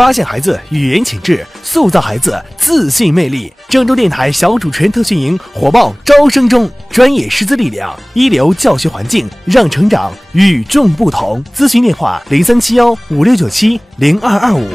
发现孩子语言潜质，塑造孩子自信魅力。郑州电台小主持人特训营火爆招生中，专业师资力量，一流教学环境，让成长与众不同。咨询电话：零三七幺五六九七零二二五。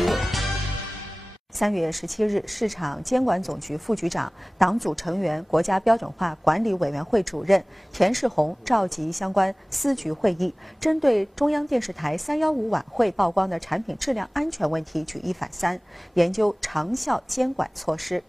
三月十七日，市场监管总局副局长、党组成员、国家标准化管理委员会主任田世宏召集相关司局会议，针对中央电视台“三幺五”晚会曝光的产品质量安全问题举一反三，研究长效监管措施。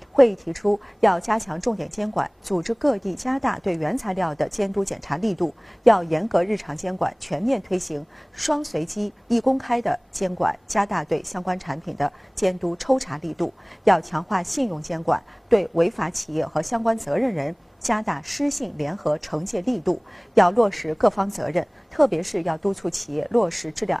会议提出，要加强重点监管，组织各地加大对原材料的监督检查力度；要严格日常监管，全面推行双随机、一公开的监管，加大对相关产品的监督抽查力度；要强化信用监管，对违法企业和相关责任人。加大失信联合惩戒力度，要落实各方责任，特别是要督促企业落实质量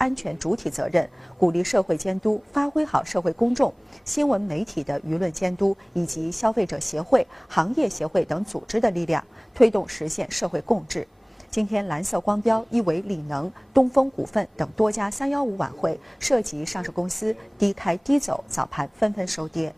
安全主体责任，鼓励社会监督发挥好社会公众、新闻媒体的舆论监督以及消费者协会、行业协会等组织的力量，推动实现社会共治。今天，蓝色光标、一维锂能、东风股份等多家“三幺五”晚会涉及上市公司低开低走，早盘纷纷收跌。